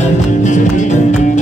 Thank you.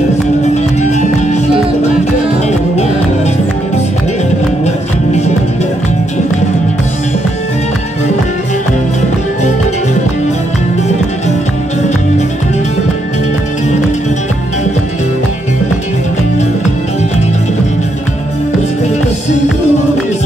Deus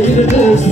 Yes,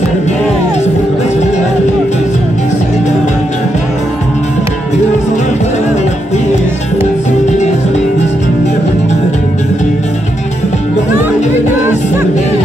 yes.